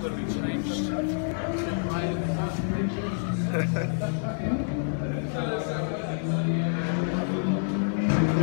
There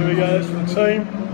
we go, that's for the team.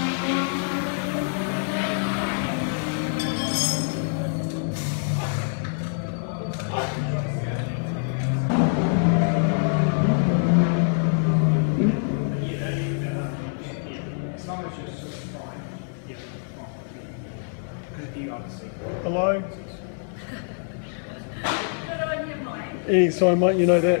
Anytime, mate, you know that.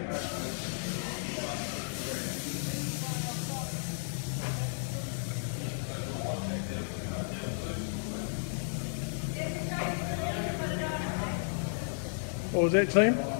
What was that team?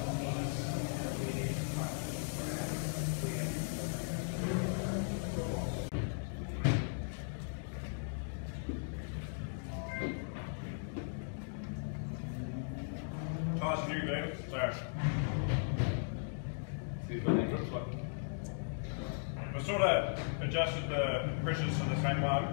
Adjusted the pressures to the same one.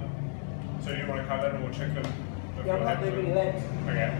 So you want to come in and we'll check them. Yeah, I'm not leaving that. Okay.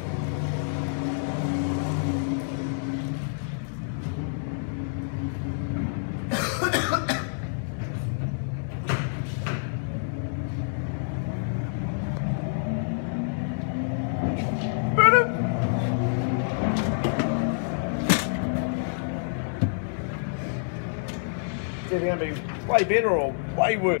they're going to be way better or way worse.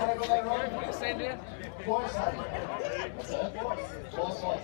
trying to go that road. What you saying, Dan? Boys, boys, boys.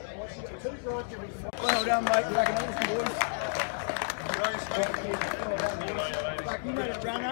Back another few boys. Back, you made it round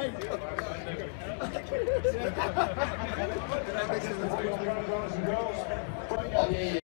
eight.